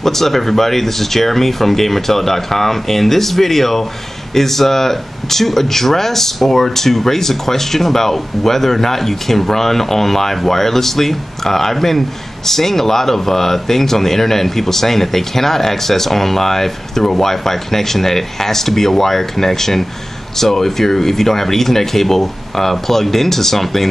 What's up everybody, this is Jeremy from GamerTell.com and this video is uh, to address or to raise a question about whether or not you can run OnLive wirelessly. Uh, I've been seeing a lot of uh, things on the internet and people saying that they cannot access OnLive through a Wi-Fi connection, that it has to be a wire connection. So if you're if you don't have an Ethernet cable uh, plugged into something,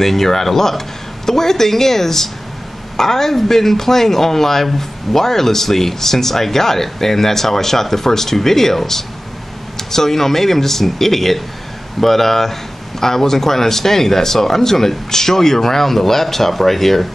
then you're out of luck. The weird thing is, I've been playing OnLive wirelessly since I got it, and that's how I shot the first two videos. So, you know, maybe I'm just an idiot, but uh, I wasn't quite understanding that. So I'm just going to show you around the laptop right here.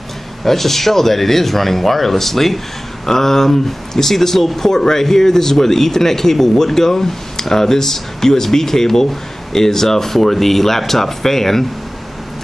Let's just show that it is running wirelessly. Um, you see this little port right here? This is where the Ethernet cable would go. Uh, this USB cable is uh, for the laptop fan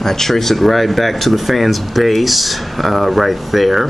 I trace it right back to the fan's base, uh, right there.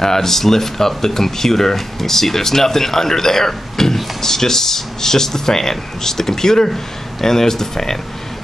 Uh, just lift up the computer. You see, there's nothing under there. it's just, it's just the fan, just the computer, and there's the fan.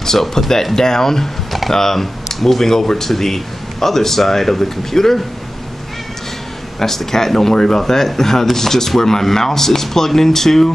So put that down. Um, moving over to the other side of the computer. That's the cat. Don't worry about that. Uh, this is just where my mouse is plugged into.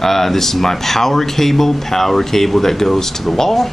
Uh, this is my power cable, power cable that goes to the wall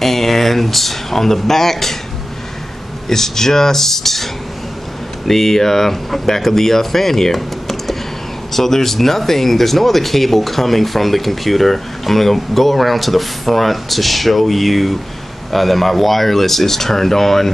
and on the back is just the uh, back of the uh, fan here. So there's nothing there's no other cable coming from the computer. I'm gonna go around to the front to show you uh, that my wireless is turned on.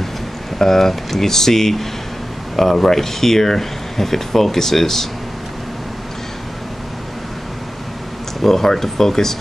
Uh, you can see uh, right here if it focuses. A little hard to focus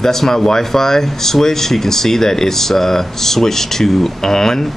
that's my Wi-Fi switch. You can see that it's uh, switched to on,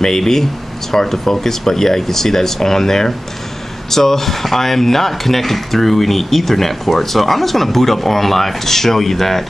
maybe. It's hard to focus, but yeah, you can see that it's on there. So I am not connected through any Ethernet port. So I'm just gonna boot up OnLive to show you that.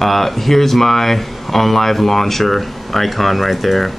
Uh, here's my OnLive launcher icon right there.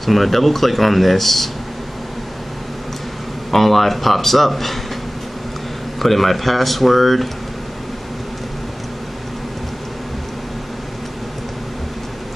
So I'm gonna double click on this. OnLive pops up. Put in my password.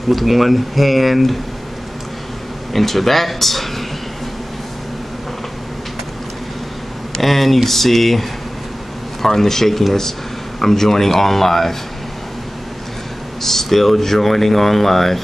With one hand. Enter that. And you see, pardon the shakiness, I'm joining OnLive. Still joining OnLive.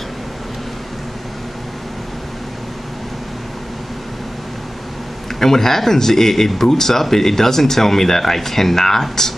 And what happens, it, it boots up. It, it, doesn't tell me that I cannot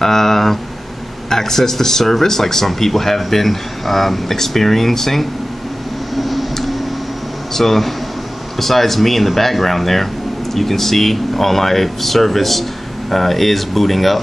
uh, access the service like some people have been um, experiencing. So besides me in the background there, you can see OnLive service uh, is booting up.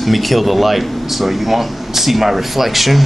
Let me kill the light so you won't see my reflection.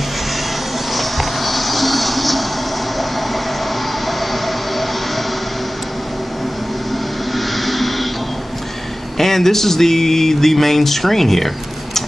And this is the, the main screen here.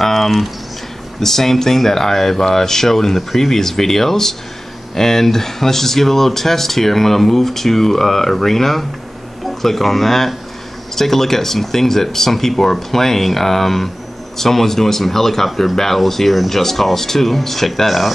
Um, the same thing that I've uh, showed in the previous videos. And let's just give it a little test here. I'm going to move to uh, Arena, click on that. Let's take a look at some things that some people are playing. Um, someone's doing some helicopter battles here in Just Cause 2. Let's check that out.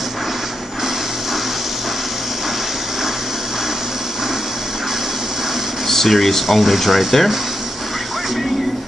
Serious ownage right there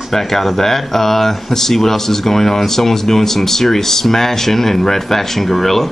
back out of that. Uh, let's see what else is going on. Someone's doing some serious smashing in Red Faction Guerrilla.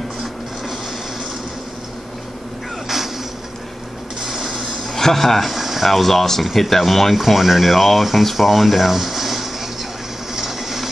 Haha, that was awesome. Hit that one corner and it all comes falling down.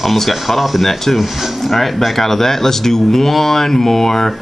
Almost got caught up in that too. Alright, back out of that. Let's do one more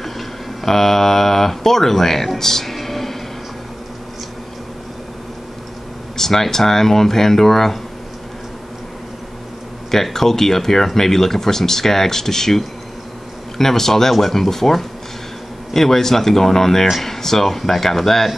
uh, Borderlands. It's nighttime on Pandora. Got Koki up here, maybe looking for some skags to shoot. Never saw that weapon before. Anyways, nothing going on there. So, back out of that.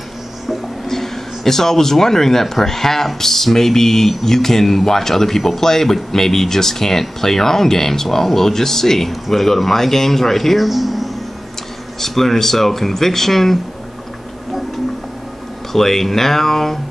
And so I was wondering that perhaps maybe you can watch other people play, but maybe you just can't play your own games. Well, we'll just see. We're going to go to My Games right here. Splinter Cell Conviction. Play now.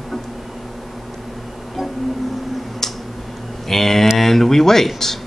And we wait.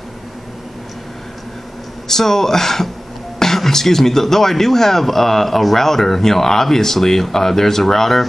So, excuse me, though I do have a router, you know, obviously uh, there's a router,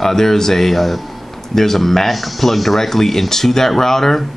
uh, there's a, uh, there's a Mac plugged directly into that router,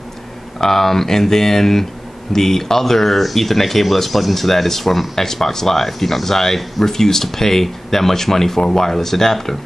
um, and then the other Ethernet cable that's plugged into that is from Xbox Live. You know, because I refuse to pay that much money for a wireless adapter.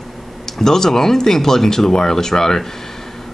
Those are the only thing plugged into the wireless router.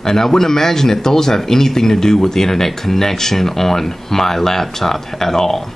And I wouldn't imagine that those have anything to do with the internet connection on my laptop at all.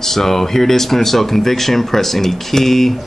So here it is, Splinter Cell Conviction. Press any key.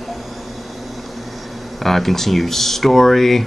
Uh, continue story.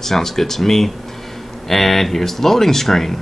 Sounds good to me. And here's the loading screen.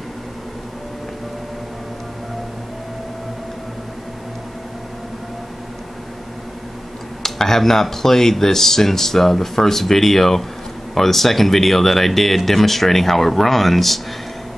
I have not played this since uh, the first video or the second video that I did demonstrating how it runs.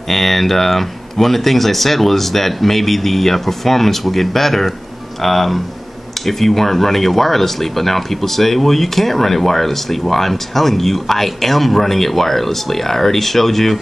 And uh, one of the things I said was that maybe the uh, performance will get better um, if you weren't running it wirelessly. But now people say, well, you can't run it wirelessly. Well, I'm telling you, I am running it wirelessly. I already showed you.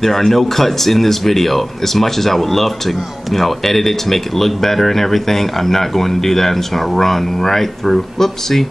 There are no cuts in this video. As much as I would love to, you know, edit it to make it look better and everything, I'm not going to do that. I'm just going to run right through. Whoopsie.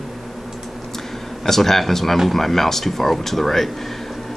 That's what happens when I move my mouse too far over to the right.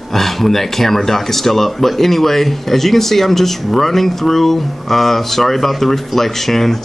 Uh, when that camera dock is still up. But anyway, as you can see, I'm just running through. Uh, sorry about the reflection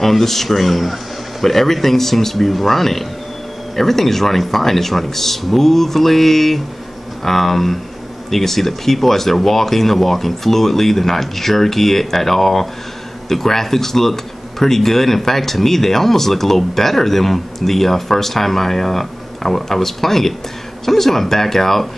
on the screen, but everything seems to be running. Everything is running fine. It's running smoothly. Um, you can see the people as they're walking. They're walking fluidly. They're not jerky at all. The graphics look pretty good. In fact, to me, they almost look a little better than the uh, first time I, I, was playing it. So I'm just to back out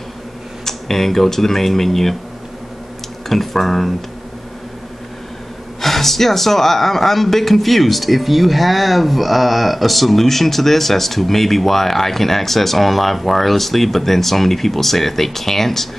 and go to the main menu. Confirmed yeah, so I, am a bit confused. If you have uh, a solution to this as to maybe why I can access OnLive wirelessly, but then so many people say that they can't,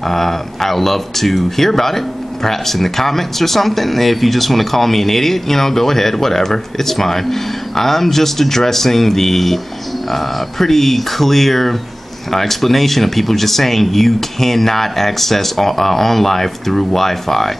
uh, I would love to hear about it. Perhaps in the comments or something. If you just want to call me an idiot, you know, go ahead, whatever. It's fine. I'm just addressing the uh, pretty clear uh, explanation of people just saying you cannot access on, uh, OnLive through Wi-Fi.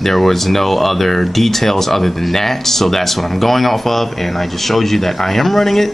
There was no other details other than that, so that's what I'm going off of, and I just showed you that I am running it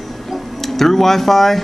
through Wi-Fi.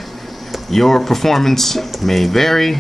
Your performance may vary,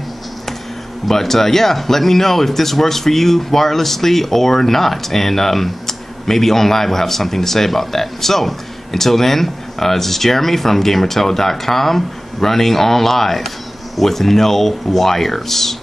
but uh, yeah, let me know if this works for you wirelessly or not, and um, maybe OnLive will have something to say about that. So, until then, uh, this is Jeremy from GamerTell.com running OnLive with no wires.